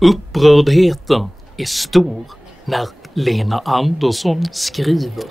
Upprördheten är stor när Lena Andersson skriver,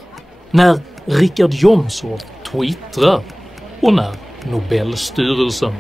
när Richard Jomshof twittrar och när Nobelstyrelsen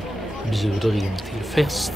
bjuder in till fest.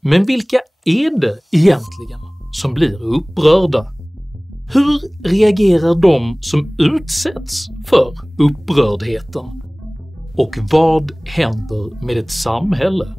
Men vilka är det egentligen som blir upprörda? Hur reagerar de som utsätts för upprördheten? Och vad händer med ett samhälle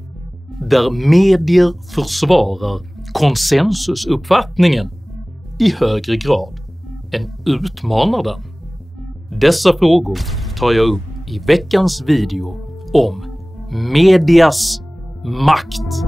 där medier försvarar konsensusuppfattningen i högre grad än utmanar den? Dessa frågor tar jag upp i veckans video om medias makt.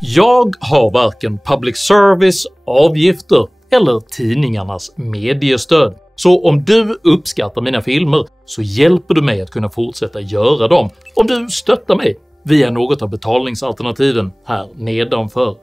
Jag har varken public service, avgifter eller tidningarnas mediestöd, så om du uppskattar mina filmer så hjälper du mig att kunna fortsätta göra dem om du stöttar mig via något av betalningsalternativen här nedanför.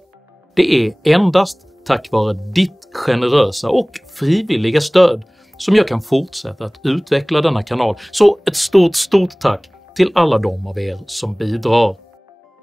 Det är endast tack vare ditt generösa och frivilliga stöd som jag kan fortsätta att utveckla denna kanal, så ett stort, stort tack till alla de av er som bidrar.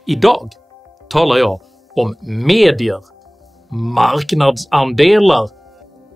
Idag talar jag om medier, marknadsandelar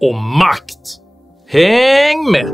och makt. Häng med!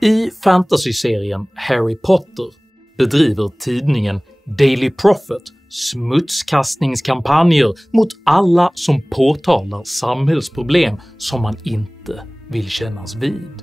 I fantasyserien Harry Potter bedriver tidningen Daily Prophet smutskastningskampanjer mot alla som påtalar samhällsproblem som man inte vill kännas vid.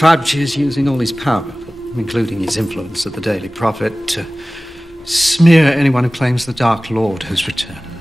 Fudge is using all his power, including his influence at the Daily Prophet, to smear anyone who claims the Dark Lord has returned.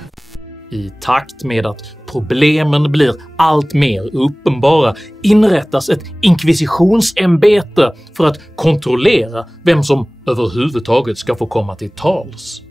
I takt med att problemen blir allt mer uppenbara inrättas ett inkvisitionsämbete för att kontrollera vem som överhuvudtaget ska få komma till tals.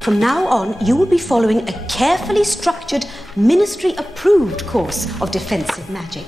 From now on, you will be following a carefully structured, ministry approved course of defensive magic.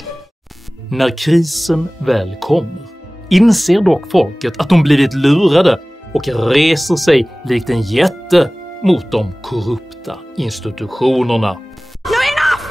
När krisen väl kommer inser dock folket att de blivit lurade och reser sig likt en jätte mot de korrupta institutionerna. No, enough!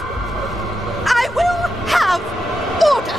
I will have order!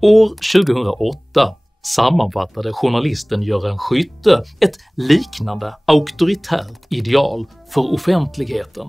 År 2008 sammanfattade journalisten Göran Skytte ett liknande auktoritärt ideal för offentligheten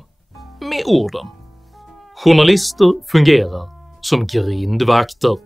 med orden “Journalister fungerar som grindvakter.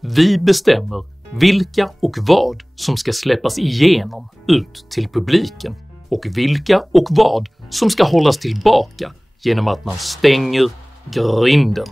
Vi bestämmer vilka och vad som ska släppas igenom ut till publiken och vilka och vad som ska hållas tillbaka genom att man stänger grinden.”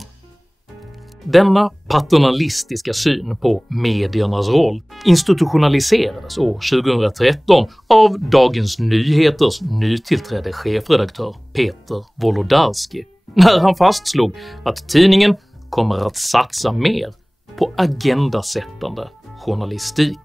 Denna paternalistiska syn på mediernas roll institutionaliserades år 2013 av Dagens Nyheters nytillträdde chefredaktör Peter Wolodarski när han fastslog att tidningen kommer att satsa mer på agendasättande journalistik.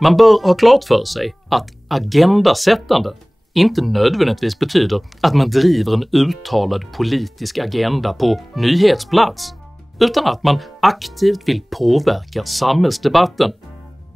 Man bör ha klart för sig att agendasättande inte nödvändigtvis betyder att man driver en uttalad politisk agenda på nyhetsplats utan att man aktivt vill påverka samhällsdebatten,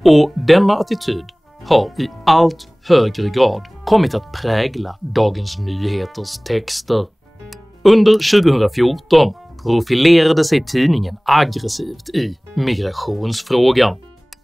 och denna attityd har i allt högre grad kommit att prägla Dagens Nyheters texter. Under 2014 profilerade sig tidningen aggressivt i migrationsfrågan,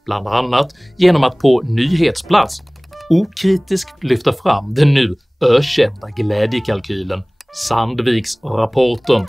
bland annat genom att på nyhetsplats okritiskt lyfta fram den nu ökända glädjekalkylen Sandviksrapporten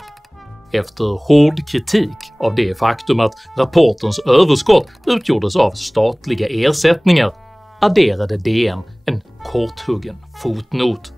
efter hård kritik av det faktum att rapportens överskott utgjordes av statliga ersättningar adderade DN en korthuggen fotnot.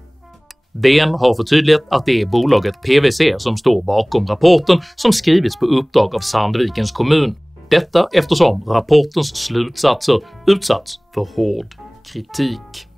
DN har förtydligat att det är bolaget PWC som står bakom rapporten som skrivits på uppdrag av Sandvikens kommun, detta eftersom rapportens slutsatser utsatts för hård kritik.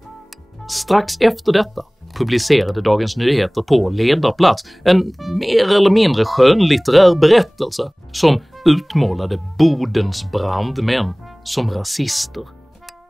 Strax efter detta publicerade Dagens Nyheter på ledarplats en mer eller mindre skönlitterär berättelse som utmålade Bodens brandmän som rasister.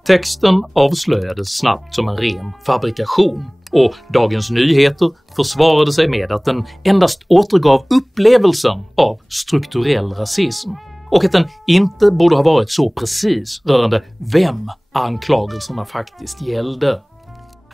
Texten avslöjades snabbt som en ren fabrikation och Dagens Nyheter försvarade sig med att den endast återgav upplevelsen av strukturell rasism och att den inte borde ha varit så precis rörande vem anklagelserna faktiskt gällde.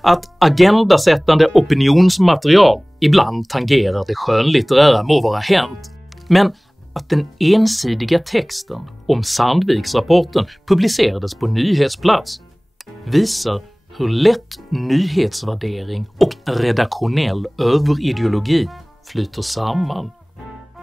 Att agendasättande opinionsmaterial ibland tangerar det skönlitterära må vara hänt, men att den ensidiga texten om Sandviksrapporten publicerades på nyhetsplats visar hur lätt nyhetsvärdering och redaktionell överideologi flyter samman,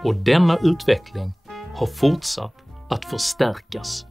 och denna utveckling har fortsatt att förstärkas.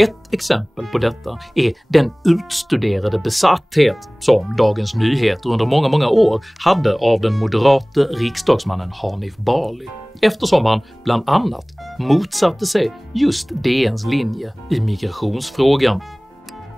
Ett exempel på detta är den utstuderade besatthet som Dagens Nyheter under många, många år hade av den moderate riksdagsmannen Hanif Bali, eftersom han bland annat motsatte sig just DNs linje i migrationsfrågan.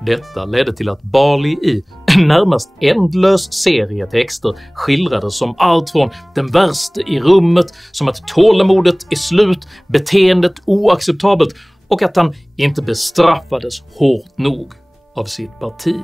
Detta ledde till att Bali i en närmast ändlös serie texter skildrades som allt från “den värste i rummet”, som att tålamodet är slut, beteendet oacceptabelt och att han inte bestraffades hårt nog av sitt parti.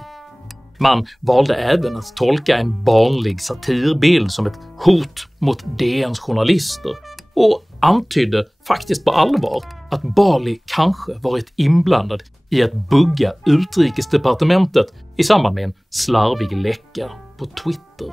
Man valde även att tolka en barnlig satirbild som ett hot mot DNs journalister och antydde faktiskt på allvar att Bali kanske varit inblandad i att bugga utrikesdepartementet i samband med en slarvig läcka på Twitter.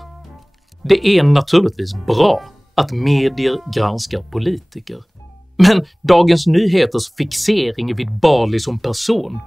Det är naturligtvis bra att medier granskar politiker, men Dagens Nyheters fixering vid Bali som person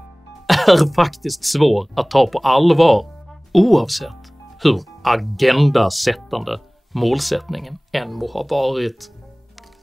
är faktiskt svår att ta på allvar oavsett hur agendasättande målsättningen än må ha varit.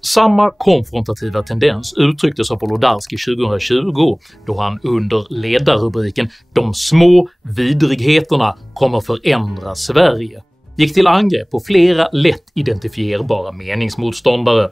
Samma konfrontativa tendens uttrycktes av Wolodarski 2020 då han under ledarrubriken “De små vidrigheterna kommer förändra Sverige” gick till angrepp på flera lätt identifierbara meningsmotståndare.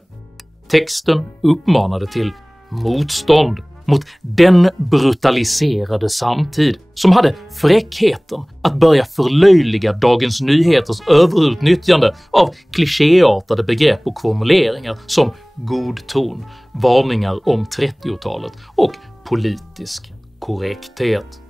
Texten uppmanade till motstånd mot den brutaliserade samtid som hade fräckheten att börja förlöjliga Dagens Nyheters överutnyttjande av klichéartade begrepp och formuleringar som “god ton”, varningar om 30-talet och “politisk korrekthet”.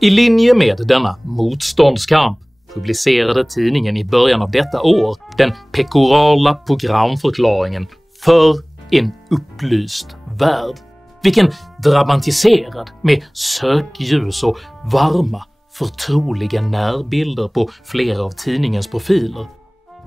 I linje med denna motståndskamp publicerade tidningen i början av detta år den pekorala programförklaringen för en upplyst värld, vilken dramatiserad med sökljus och varma, förtroliga närbilder på flera av tidningens profiler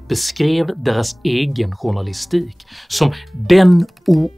beskrev deras egen journalistik som den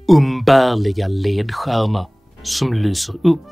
oumbärliga ledstjärna som lyser upp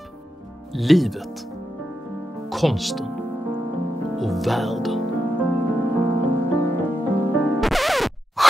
livet, konsten och världen.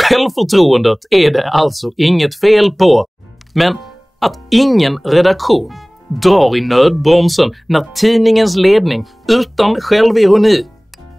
Självförtroendet är det alltså inget fel på, men att ingen redaktion drar i nödbromsen när tidningens ledning utan självironi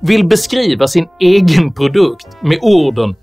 vill beskriva sin egen produkt med orden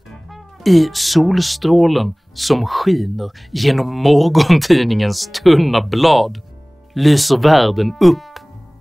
“i solstrålen som skiner genom morgontidningens tunna blad lyser världen upp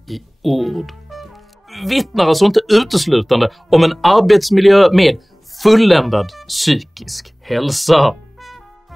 i ord” vittnar alltså inte uteslutande om en arbetsmiljö med fulländad psykisk hälsa.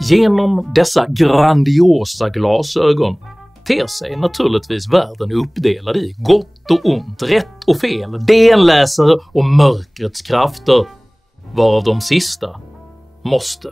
Genom dessa grandiosa glasögon ter sig naturligtvis världen uppdelad i gott och ont, rätt och fel, DN-läsare och mörkrets krafter, varav de sista måste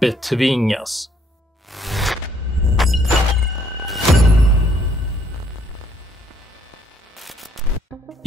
betvingas.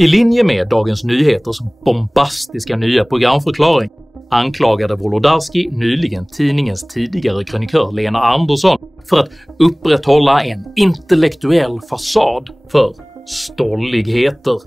I linje med Dagens Nyheters bombastiska nya programförklaring anklagade Wolodarski nyligen tidningens tidigare krönikör Lena Andersson för att upprätthålla en intellektuell fasad för stolligheter.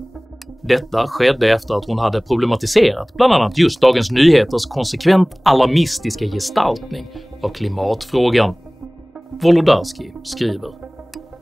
Detta skedde efter att hon hade problematiserat bland annat just Dagens Nyheters konsekvent alarmistiska gestaltning av klimatfrågan. Wolodarski skriver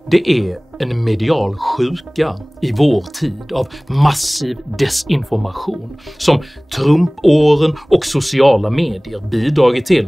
det är en medial sjuka i vår tid av massiv desinformation som Trumpåren och sociala medier bidragit till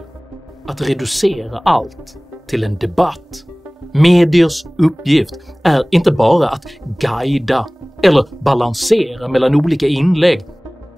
att reducera allt till en debatt. Mediers uppgift är inte bara att guida eller balansera mellan olika inlägg,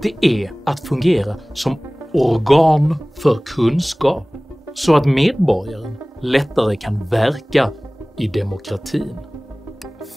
det är att fungera som organ för kunskap så att medborgaren lättare kan verka i demokratin.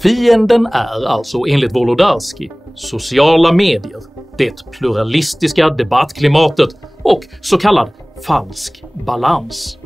Fienden är alltså enligt Wolodarski sociala medier, det pluralistiska debattklimatet och så kallad falsk balans.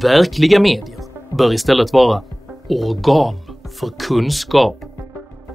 Verkliga medier bör istället vara organ för kunskap,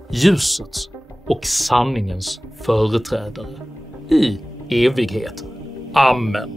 ljusets och sanningens företrädare i evighet. Amen.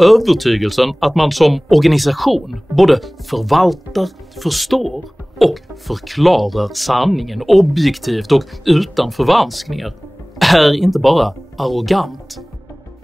Övertygelsen att man som organisation både förvaltar, förstår och förklarar sanningen objektivt och utan förvanskningar är inte bara arrogant,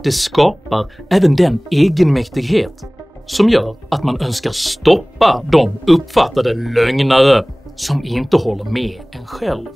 det skapar även den egenmäktighet som gör att man önskar stoppa de uppfattade lögnare som inte håller med en själv.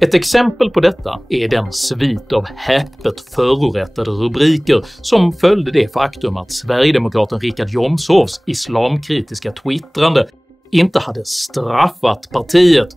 Ett exempel på detta är den svit av häpet förorättade rubriker som följde det faktum att sverigedemokraten Richard Jomshofs islamkritiska twittrande inte hade straffat partiet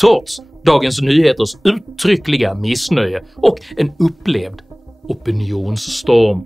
trots Dagens Nyheters uttryckliga missnöje och en upplevd opinionsstorm.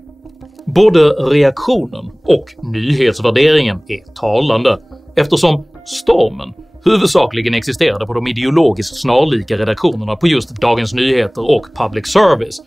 Både reaktionen och nyhetsvärderingen är talande eftersom stormen huvudsakligen existerade på de ideologiskt snarlika redaktionerna på just Dagens Nyheter och Public Service,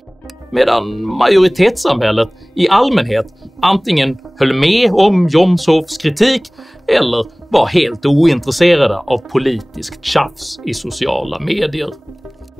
medan majoritetssamhället i allmänhet antingen höll med om Jomshofs kritik eller var helt ointresserade av politiskt tjafs i sociala medier.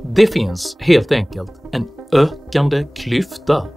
Det finns helt enkelt en ökande klyfta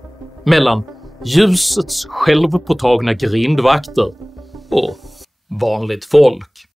mellan ljusets självpåtagna grindvakter och vanligt folk.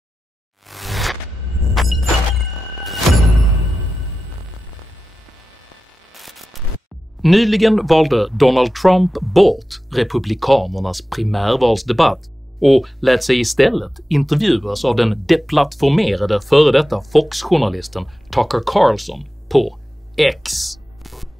Nyligen valde Donald Trump bort republikanernas primärvalsdebatt och lät sig istället intervjuas av den deplattformerade före detta Fox-journalisten Tucker Carlson på X.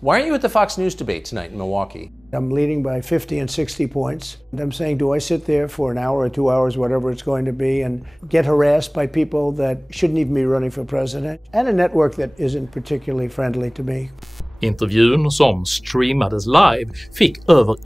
Why aren't you at the Fox News debate tonight in Milwaukee? I'm leading by 50 and 60 points. And I'm saying, do I sit there for an hour or two hours, whatever it's going to be, and get harassed by people that shouldn't even be running for president, and a network that isn't particularly friendly to me? Intervjun, som streamades live, fick över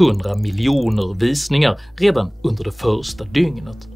100 miljoner visningar redan under det första dygnet,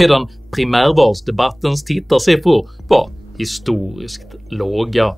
medan primärvalsdebattens tittarsiffror var historiskt låga.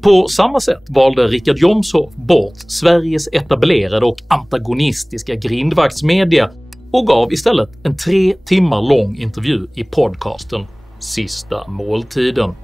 På samma sätt valde Richard Jomshof bort Sveriges etablerade och antagonistiska grindvaktsmedia och gav istället en tre timmar lång intervju i podcasten “Sista måltiden”.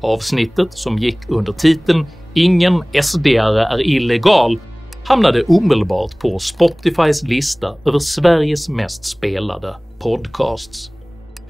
Avsnittet, som gick under titeln “Ingen SD-are är illegal” hamnade omedelbart på Spotifys lista över Sveriges mest spelade podcasts.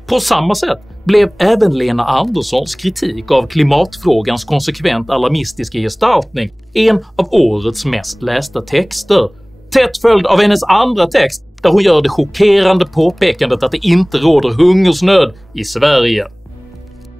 På samma sätt blev även Lena Anderssons kritik av klimatfrågans konsekvent alarmistiska gestaltning en av årets mest lästa texter, tätt följd av hennes andra text där hon gör det chockerande påpekandet att det inte råder hungersnöd i Sverige.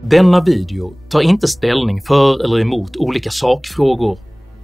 Denna video tar inte ställning för eller emot olika sakfrågor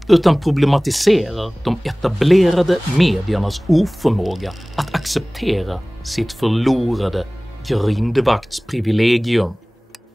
utan problematiserar de etablerade mediernas oförmåga att acceptera sitt förlorade grindvaktsprivilegium.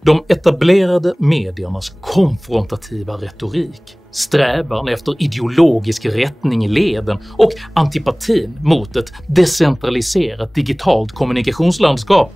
De etablerade mediernas konfrontativa retorik, strävan efter ideologisk rättning i leden och antipatin mot ett decentraliserat digitalt kommunikationslandskap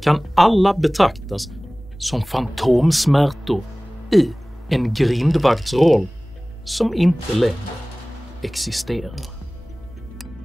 kan alla betraktas som fantomsmärtor i en grindvaktsroll som inte längre existerar.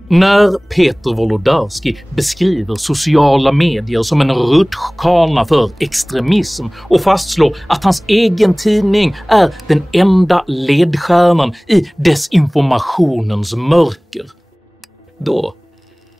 När Peter Wolodarski beskriver sociala medier som en rutschkana för extremism och fastslår att hans egen tidning är den enda ledstjärnan i desinformationens mörker, då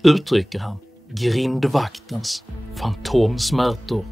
uttrycker han grindvaktens fantomsmärtor.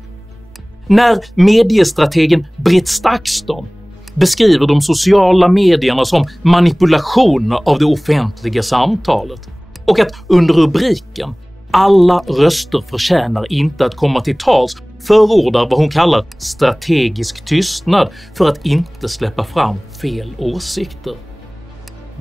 När mediestrategen Britt Stakston beskriver de sociala medierna som manipulation av det offentliga samtalet och att under rubriken “Alla röster förtjänar inte att komma till tals” förordar vad hon kallar “strategisk tystnad” för att inte släppa fram fel åsikter.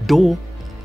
Då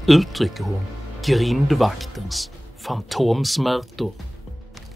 uttrycker hon grindvaktens fantomsmärtor.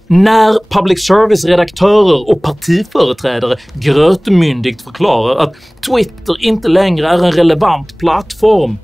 När public service-redaktörer och partiföreträdare grötmyndigt förklarar att Twitter inte längre är en relevant plattform,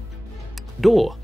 då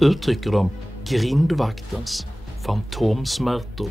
uttrycker de grindvaktens fantomsmärtor.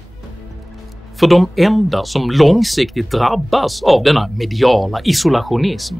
För de enda som långsiktigt drabbas av denna mediala isolationism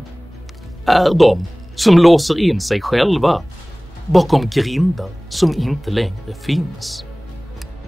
är de som låser in sig själva bakom grindar som inte längre finns.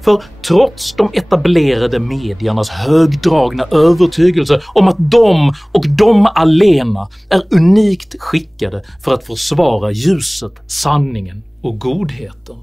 För trots de etablerade mediernas högdragna övertygelse om att de och de alena är unikt skickade för att försvara ljuset, sanningen och godheten,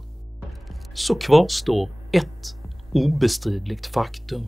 så kvarstår ett obestridligt faktum.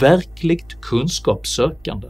Verkligt kunskapssökande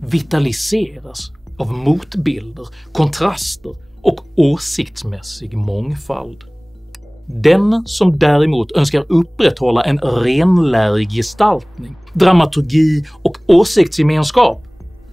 vitaliseras av motbilder, kontraster och åsiktsmässig mångfald. Den som däremot önskar upprätthålla en renlärig gestaltning, dramaturgi och åsiktsgemenskap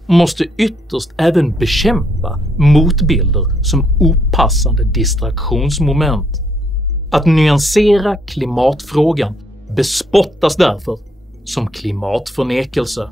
måste ytterst även bekämpa motbilder som opassande distraktionsmoment. Att nyansera klimatfrågan bespottas därför som klimatförnekelse.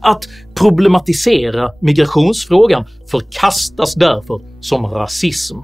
Att problematisera migrationsfrågan förkastas därför som rasism.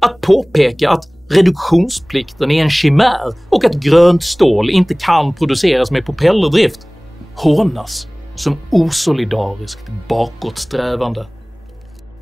Att påpeka att reduktionsplikten är en chimär och att grönt stål inte kan produceras med propellerdrift hånas som osolidariskt bakåtsträvande.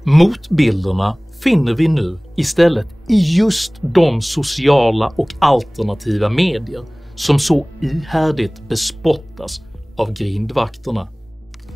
Motbilderna finner vi nu istället i just de sociala och alternativa medier som så ihärdigt bespottas av grindvakterna.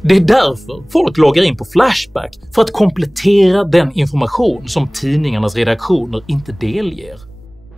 Det är därför folk loggar in på Flashback för att komplettera den information som tidningarnas redaktioner inte delger.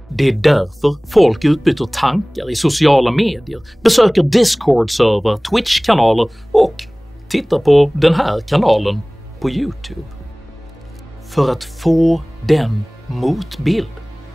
Det är därför folk utbyter tankar i sociala medier, besöker Discord-servrar, Twitch-kanaler och tittar på den här kanalen på YouTube. För att få den motbild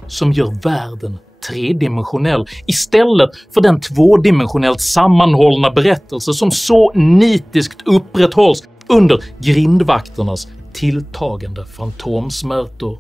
som gör världen tredimensionell istället för den tvådimensionellt sammanhållna berättelse som så nitiskt upprätthålls under grindvakternas tilltagande fantomsmärtor.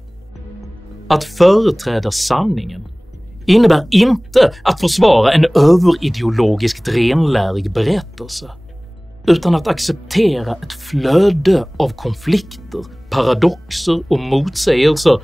Att företräda sanningen innebär inte att försvara en överideologiskt renlärig berättelse, utan att acceptera ett flöde av konflikter, paradoxer och motsägelser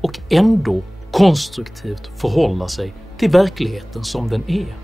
och ändå konstruktivt förhålla sig till verkligheten som den är.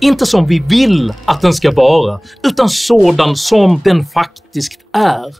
Inte som vi vill att den ska vara, utan sådan som den faktiskt är.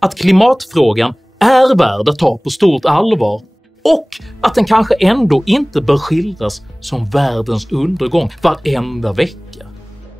Att klimatfrågan är värd att ta på stort allvar och att den kanske ändå inte bör skildras som världens undergång varenda vecka.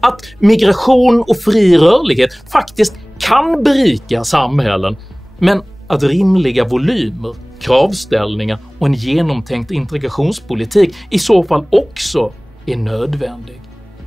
Att migration och fri rörlighet faktiskt kan berika samhällen, men att rimliga volymer, kravställningar och en genomtänkt integrationspolitik i så fall också är nödvändig.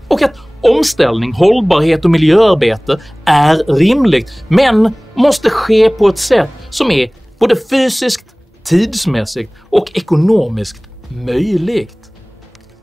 Och att omställning, hållbarhet och miljöarbete är rimligt, men måste ske på ett sätt som är både fysiskt, tidsmässigt och ekonomiskt möjligt.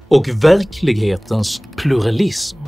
Och verklighetens pluralism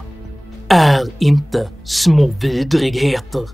är inte små vidrigheter.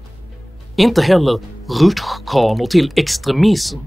Inte heller rutschkanor till extremism,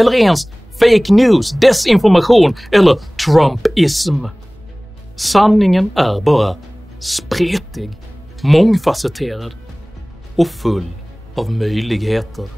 eller ens fake news, desinformation eller trumpism. Sanningen är bara spretig, mångfacetterad och full av möjligheter.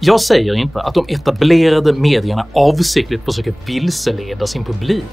Jag säger inte att de etablerade medierna avsiktligt försöker vilseleda sin publik,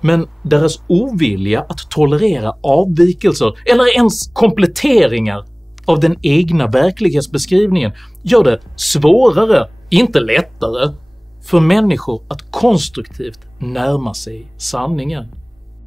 men deras ovilja att tolerera avvikelser eller ens kompletteringar av den egna verklighetsbeskrivningen gör det svårare, inte lättare, för människor att konstruktivt närma sig sanningen.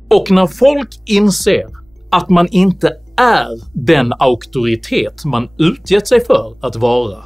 Och när folk inser att man inte är den auktoritet man utgett sig för att vara,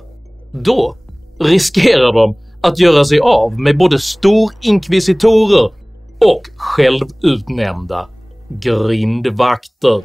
då riskerar de att göra sig av med både storinkvisitorer och självutnämnda grindvakter.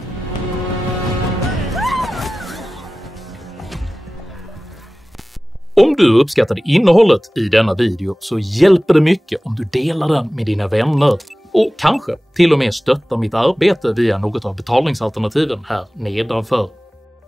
Om du uppskattade innehållet i denna video så hjälper det mycket om du delar den med dina vänner och kanske till och med stöttar mitt arbete via något av betalningsalternativen här nedanför.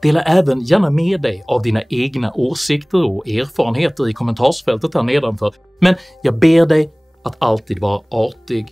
Dela även gärna med dig av dina egna åsikter och erfarenheter i kommentarsfältet här nedanför, men jag ber dig att alltid vara artig.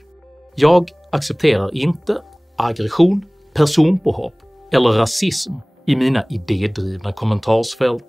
Jag accepterar inte aggression, personpåhopp eller rasism i mina idédrivna kommentarsfält.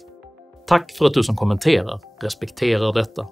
Tack för att du som kommenterar respekterar detta.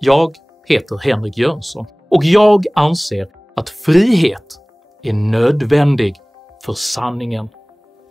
Jag heter Henrik Jönsson och jag anser att frihet är nödvändig för sanningen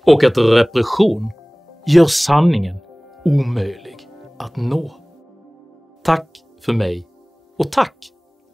och att repression gör sanningen omöjlig att nå. Tack för mig och tack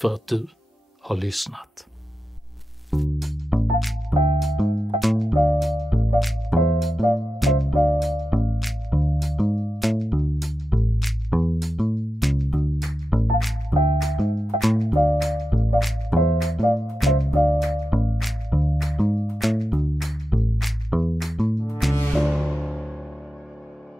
för att du har lyssnat.